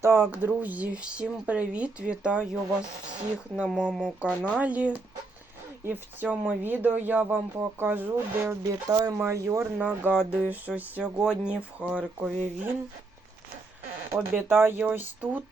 Так, друзі, всім привіт! Вітаю вас всіх на моєму каналі. І в цьому відео я вам покажу, де обітає майор. Нагадую, що сьогодні в Харкові він обітає ось тут.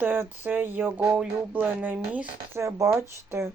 Це його улюблене місце, бачите.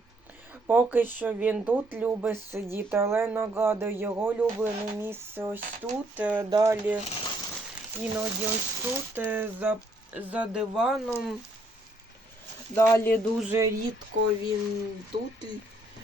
Поки що він тут любить сидіти, але нагадую, його улюблене місце ось тут. Далі іноді ось тут е, за, за диваном. Далі дуже рідко він тут.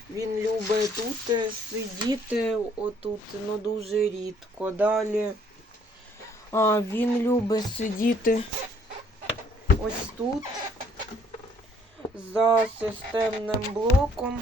Він любить тут сидіти, отут, ну дуже рідко. Далі а, він любить сидіти ось тут за системним блоком.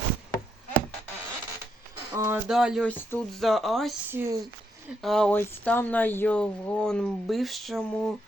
А, далі ось тут за Асі. А ось там на його бившому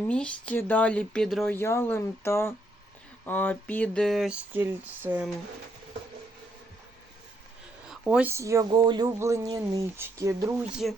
місці, далі під роялем та під е, стільцем. Ось його улюблені нички. Друзі,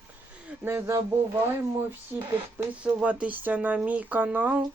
не забуваємо всі підписуватися на мій канал.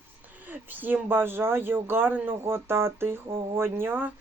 Всім бажаю гарного та тихого дня.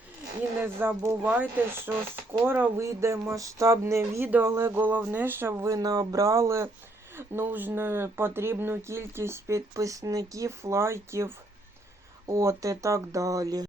І не забувайте, що скоро вийде масштабне відео, але головне, щоб ви набрали нужну потрібну кількість підписників, лайків, от і так далі.